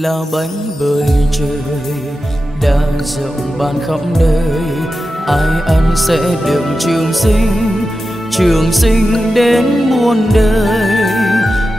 là bánh bơi trời đã rộng ban khắp nơi. Ai ăn sẽ được trường sinh trường sinh đến muôn đời.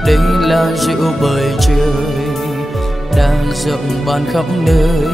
Đây là rượu bời trời đã rộng ban khắp nơi.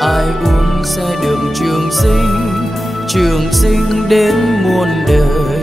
Ai uống sẽ được trường sinh trường sinh đến muôn đời.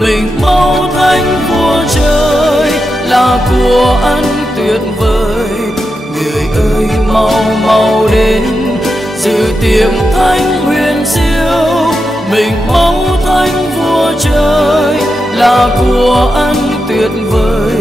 Mình mau thánh vua trời là của ăn tuyệt vời ơi, mau mau đến. Dự tiệc thánh huyền siêu, mình mong thánh vua trời. Là của ăn tuyệt vời.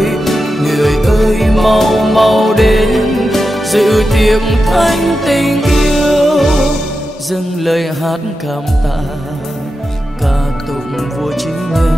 Người ơi, mau mau đến. Dự tiệc thánh tình yêu. Dâng lời hát cảm tạ ca tụng vua trí nhân.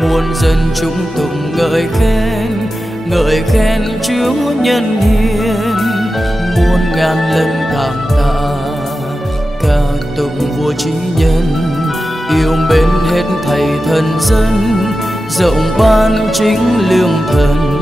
Muôn dân chúng tụng ngợi khen ngợi khen chúa nhân hiền muôn ngàn lần cảm tạ. Ca tụng vua trí nhân, yêu mến hết thầy thần dân, rộng ban chính lương thần.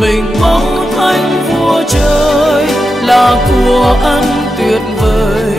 Mình mong thánh vua trời là của ăn tuyệt vời.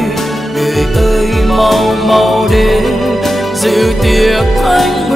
Người ơi mau mau đến dự tiệc thánh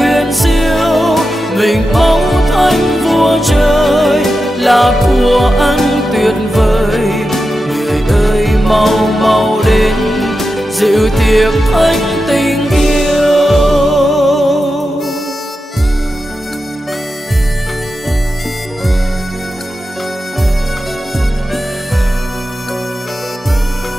dịu tiệc anh.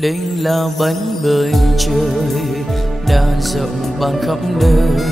Linh là bánh bơi trời đã rộng ban khắp nơi.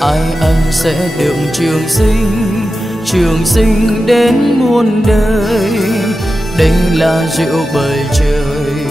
Ai ăn sẽ được trường sinh trường sinh đến muôn đời. Đây là rượu bời trời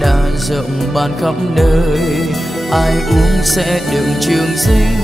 đã rộng ban khắp nơi. Ai uống sẽ được trường sinh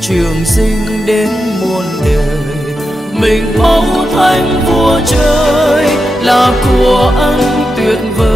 trường sinh đến muôn đời. Mình mong thánh vua trời là của ăn tuyệt vời.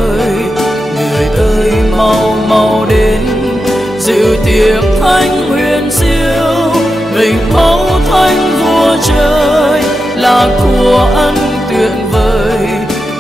Tiệc thánh huyền siêu mình máu thánh vua trời, là của ăn tuyệt vời.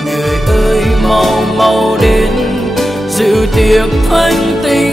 Người ơi mau mau đến, dự tiệc thánh tình